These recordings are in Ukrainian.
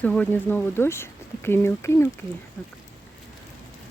Сьогодні знову дощ, такий мілкий-мілкий. Так.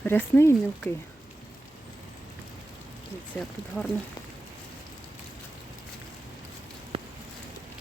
Рясний і мілкий. Дивіться, як тут гарно.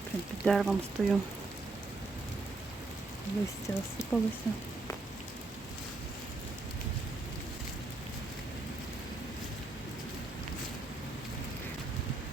Прям під деревом стою. Листя осипалося.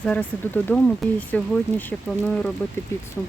Зараз іду додому і сьогодні ще планую робити піцу.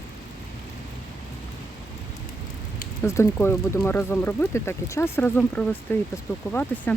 З донькою будемо разом робити, так і час разом провести і поспілкуватися.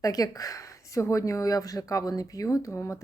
Так як сьогодні я вже каву не п'ю, тому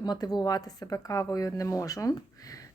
мотивувати, себе кавою не можу.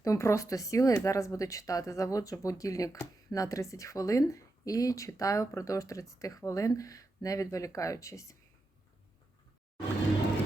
Тому просто сіла і зараз буду читати. Заводжу будильник на 30 хвилин і читаю впродовж 30 хвилин, не відволікаючись.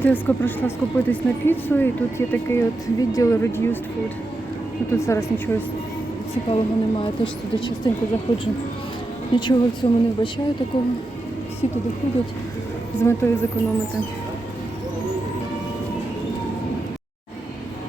Тиско прийшла скупитись на піцу, і тут є такий от відділ Reduced Food. Ну, тут зараз нічого цікавого немає, теж туди частенько заходжу. Нічого в цьому не вбачаю такого. Всі туди ходять з метою зекономити.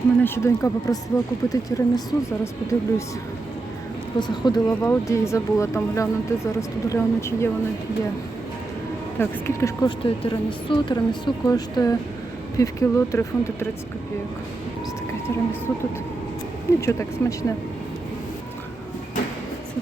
Мене ще донька попросила купити тірамісу, зараз подивлюсь. Бо заходила в Алді і забула там глянути. Зараз тут гляну, чи є воно є. Так, скільки ж коштує тирамісу? Тирамісу коштує пів кіло, 3 фунти 30 копійок. Ось таке тирамісу тут. Нічого так смачне.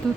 Тут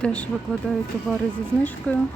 теж викладають товари зі знижкою.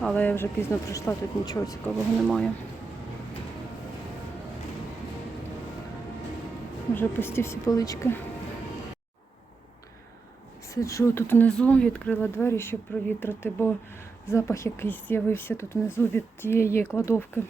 Але я вже пізно прийшла, тут нічого цікавого немає. Вже пусті всі полички. Сиджу тут внизу, відкрила двері, щоб провітрити, бо запах якийсь з'явився тут внизу від тієї кладовки.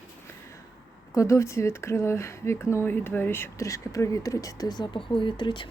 В кладовці відкрила вікно і двері, щоб трішки провітрити, той запах вивітрить.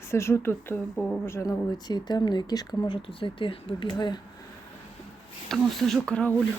Сижу тут, бо вже на вулиці і темно, і кішка може тут зайти, бо бігає. Тому сижу караулю.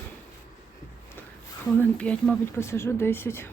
Хвилин 5, мабуть, посижу 10,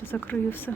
то закрию все.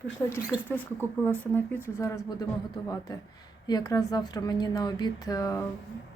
Прийшла тільки з тиску, купила все на піцу, зараз будемо готувати. Якраз завтра мені на обід е,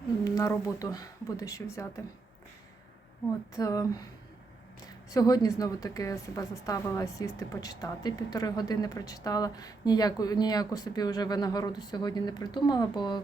на роботу буде що взяти. От е, сьогодні знову таки я себе заставила сісти почитати. Півтори години прочитала. Ніяку, ніяку собі вже винагороду сьогодні не придумала, бо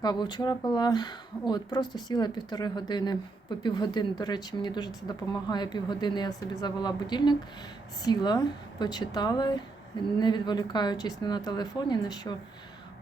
каву вчора пила. От, просто сіла півтори години. По півгодини, до речі, мені дуже це допомагає. Півгодини я собі завела будильник, сіла, почитала, не відволікаючись не на телефоні, на що.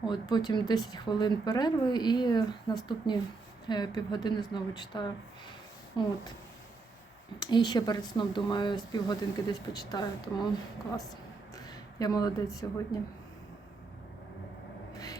От, потім 10 хвилин перерви і наступні е, півгодини знову читаю. От. І ще перед сном, думаю, з півгодинки десь почитаю, тому клас. Я молодець сьогодні.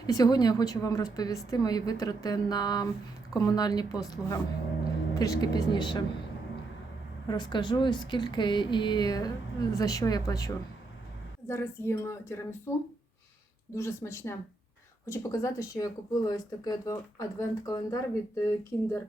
І сьогодні я хочу вам розповісти мої витрати на комунальні послуги. Трішки пізніше розкажу, скільки і за що я плачу. Зараз їм тірамісу, дуже смачне. Хочу показати, що я купила ось такий адвент-календар від е, Kinder.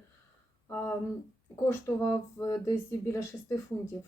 Коштував е, десь біля 6 фунтів.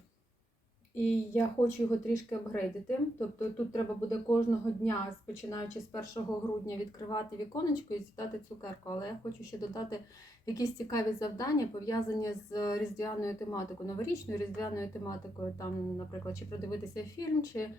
І я хочу його трішки апгрейдити. Тобто тут треба буде кожного дня, починаючи з 1 грудня, відкривати віконечко і з'їдати цукерку. Але я хочу ще додати якісь цікаві завдання, пов'язані з різдвяною тематикою, новорічною різдвяною тематикою. Там, наприклад, чи продивитися фільм, чи,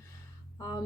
а,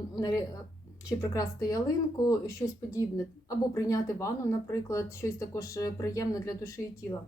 чи прикрасити ялинку, щось подібне. Або прийняти ванну, наприклад, щось також приємне для душі і тіла.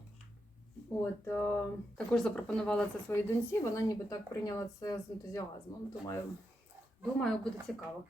От, е, також запропонувала це своїй доньці, вона ніби так прийняла це з ентузіазмом. Думаю, думаю, буде цікаво.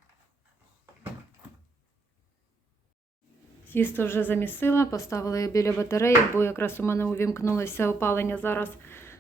Тісто вже замісила, поставила її біля батареї, бо якраз у мене увімкнулося опалення зараз.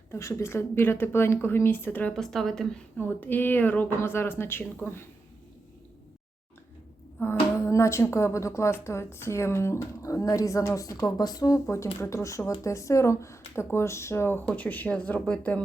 Так що після, біля тепленького місця треба поставити. От, і робимо зараз начинку. Начинку я буду класти ці нарізану ковбасу, потім притрушувати сиром. Також е, хочу ще зробити.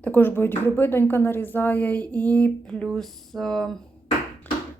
Також будуть гриби, донька нарізає, і плюс, е,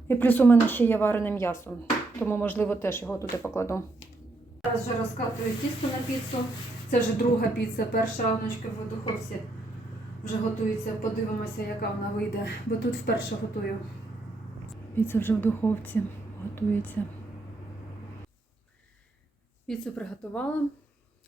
і плюс у мене ще є варене м'ясо, тому, можливо, теж його туди покладу. Зараз вже розкатую тісто на піцу. Це вже друга піца, перша оночка в духовці вже готується. Подивимося, яка вона вийде, бо тут вперше готую. Піца вже в духовці готується. Піцу приготувала.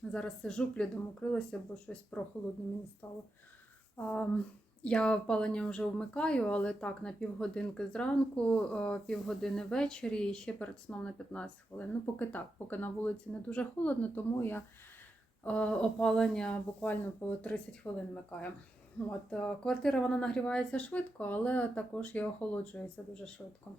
Зараз сижу, плідом укрилася, бо щось прохолодно мені стало. Я опалення вже вмикаю, але так, на півгодинки зранку, півгодини ввечері і ще перед сном на 15 хвилин. Ну, поки так, поки на вулиці не дуже холодно, тому я опалення буквально по 30 хвилин вмикаю. От, квартира вона нагрівається швидко, але також і охолоджується дуже швидко.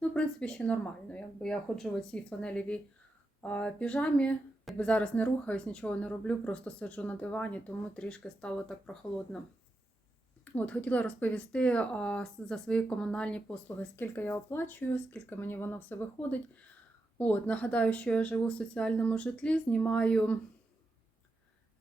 Ну, в принципі, ще нормально. Якби я ходжу в цій фланелевій е, піжамі. Якби зараз не рухаюсь, нічого не роблю, просто сиджу на дивані, тому трішки стало так прохолодно. От, хотіла розповісти а, за свої комунальні послуги, скільки я оплачую, скільки мені воно все виходить. От, нагадаю, що я живу в соціальному житлі, знімаю,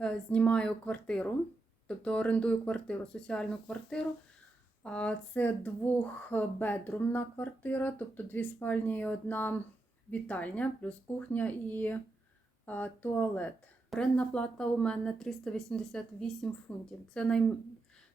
е, знімаю квартиру, тобто орендую квартиру, соціальну квартиру. Це двохбедрумна квартира, тобто дві спальні і одна вітальня, плюс кухня і туалет. Орендна плата у мене 388 фунтів. Це най...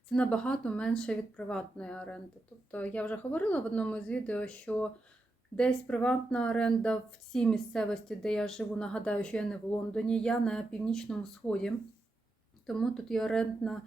Це набагато менше від приватної оренди. Тобто я вже говорила в одному з відео, що десь приватна оренда в цій місцевості, де я живу, нагадаю, що я не в Лондоні, я на північному сході. Тому тут і орендна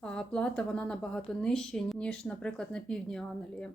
а, плата вона набагато нижча, ніж, наприклад, на півдні Англії.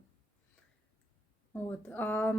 От. А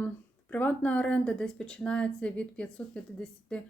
приватна оренда десь починається від 550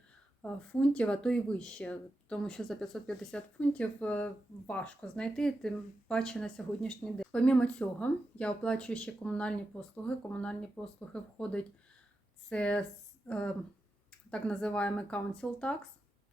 фунтів, а то і вище, тому що за 550 фунтів е, важко знайти, тим паче на сьогоднішній день. Помімо цього, я оплачую ще комунальні послуги. Комунальні послуги входить це е, так називаємо council tax,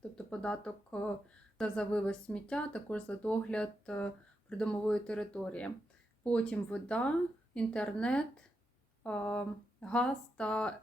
тобто податок е, та за вивез сміття, також за догляд е, придомової території. Потім вода, інтернет, е, газ та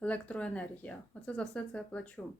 електроенергія. Оце за все це я плачу.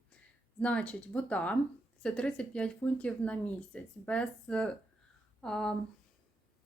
Значить, вода це 35 фунтів на місяць без, е,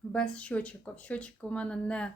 без щочиків. Щочики у мене не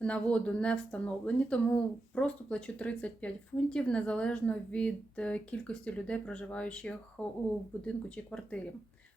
на воду не встановлені, тому просто плачу 35 фунтів незалежно від е, кількості людей, проживаючих у будинку чи квартирі.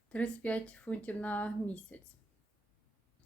35 фунтів на місяць.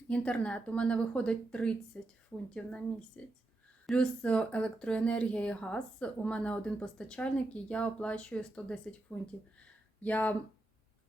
Інтернет у мене виходить 30 фунтів на місяць. Плюс е, електроенергія і газ. У мене один постачальник, і я оплачую 110 фунтів. Я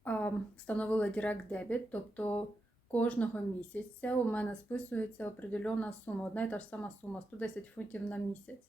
а, встановила Direct Debit, тобто кожного місяця у мене списується определена сума, одна і та ж сама сума 110 фунтів на місяць.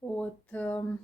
От, ем,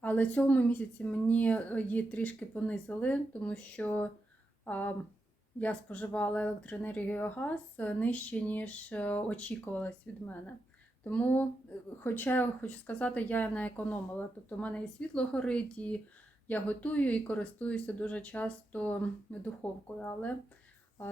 але цьому місяці мені е, її трішки понизили, тому що а, я споживала електроенергію газ е, нижче, ніж е, очікувалось від мене. Тому, хоча хочу сказати, я не економила. Тобто, в мене і світло горить, і я готую і користуюся дуже часто духовкою. Але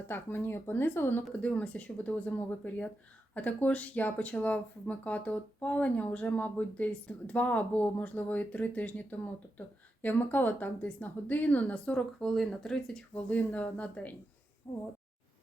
так, мені понизило. Ну, подивимося, що буде у зимовий період. А також я почала вмикати опалення вже, мабуть, десь два або, можливо, і три тижні тому. Тобто я вмикала так десь на годину, на 40 хвилин, на 30 хвилин на на день. От.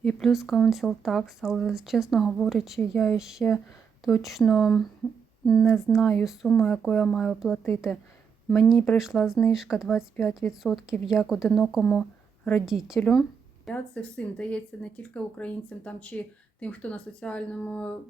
І плюс Council Tax, але чесно говорячи, я ще точно не знаю суму, яку я маю платити. Мені прийшла знижка 25% як одинокому родителю. Це всім дається не тільки українцям там чи тим, хто на соціальному,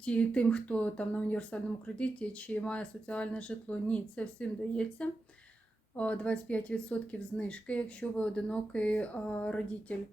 ті, тим, хто там на універсальному кредиті чи має соціальне житло. Ні, це всім дається. 25% знижки, якщо ви одинокий родитель.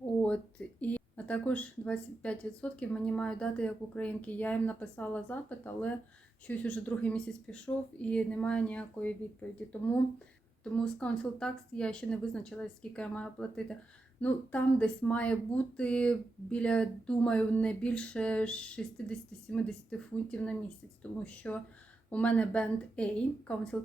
От, і а також 25% мені мають дати як українки. Я їм написала запит, але щось уже другий місяць пішов і немає ніякої відповіді. Тому, тому з Council Tax я ще не визначила, скільки я маю платити. Ну, там десь має бути біля, думаю, не більше 60-70 фунтів на місяць, тому що у мене бенд A, Council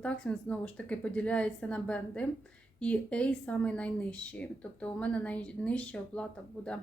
Tax, він знову ж таки поділяється на бенди. І A саме найнижчий. Тобто у мене найнижча оплата буде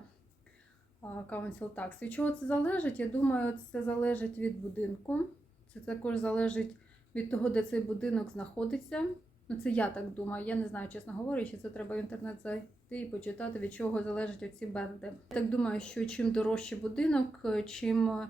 Council Tax. Від чого це залежить? Я думаю, це залежить від будинку. Це також залежить від того, де цей будинок знаходиться. Ну, це я так думаю. Я не знаю, чесно говорячи, це треба в інтернет зайти і почитати, від чого залежать оці бенди. Я так думаю, що чим дорожчий будинок, чим,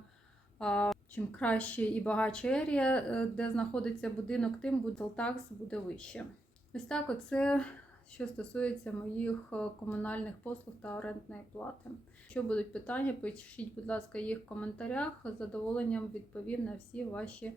а, чим краще і багатша ерія, е, де знаходиться будинок, тим Council буде вище. Ось так, оце що стосується моїх е, комунальних послуг та орендної плати. Якщо будуть питання, пишіть, будь ласка, їх в коментарях. З задоволенням відповім на всі ваші,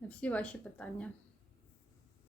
на всі ваші питання.